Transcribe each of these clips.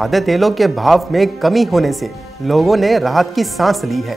खाद्य तेलों के भाव में कमी होने से लोगों ने राहत की सांस ली है।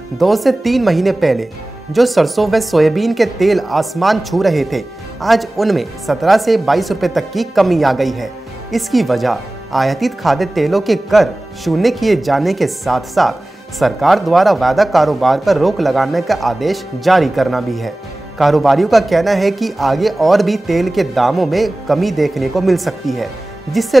दो से तीन महीने पहले जो सरसों व सोयाबीन के तेल आसमान छू रहे थे, आज उनमें 17 से 22 रुपए तक की कमी आ गई है। इसकी वजह आयातित खाद्य तेलों के कर शून्य किए जाने के साथ साथ सरकार द्वारा वायदा कारोबार पर रोक लगाने का आदेश जारी करना भी है। कारोबारियों का कहना है कि आगे और भी तेल के दामों में कमी देखने को मिल सकती है। जिससे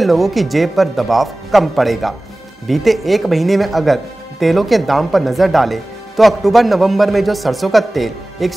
लोगों की जेब पर दबाव कम पड़ेगा। बीते एक महीने में अगर तेलों के दाम पर नज़र डालें तो अक्टूबर नवंबर में जो सरसों का तेल एक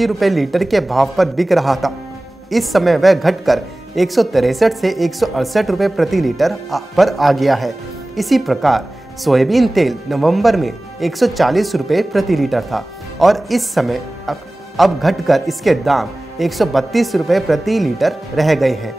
रुपए लीटर के भाव पर बिक रहा था, इस समय वह घटकर एक से एक रुपए प्रति लीटर पर आ गया है। इसी प्रकार सोयाबीन तेल नवंबर में एक रुपए प्रति लीटर था और इस समय अब घटकर इसके दाम एक रुपए प्रति लीटर रह गए हैं।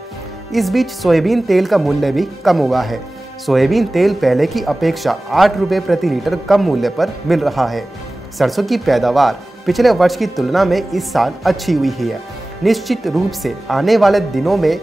इस बीच सोयाबीन तेल का मूल्य भी कम हुआ है। सोयाबीन तेल पहले की अपेक्षा आठ रुपये प्रति लीटर कम मूल्य पर मिल रहा है। सरसों की पैदावार पिछले वर्ष की तुलना में इस साल अच्छी हुई है। निश्चित रूप से आने वाले दिनों में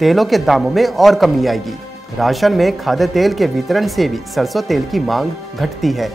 तेलों के दामों में और कमी आएगी। राशन में खाद्य तेल के वितरण से भी सरसों तेल की मांग घटती है।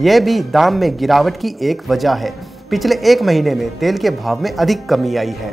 यह भी दाम में गिरावट की एक वजह है। पिछले एक महीने में तेल के भाव में अधिक कमी आई है।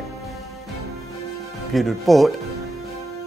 Bureau report.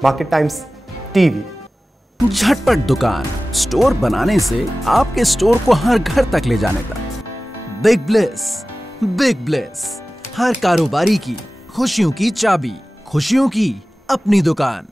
Market times TV. झटपट दुकान, स्टोर बनाने से आपके स्टोर को हर घर तक ले जाने तक। बिग ब्लेस बिग ब्लेस, हर कारोबारी की, खुशियों की चाबी, खुशियों की अपनी दुकान।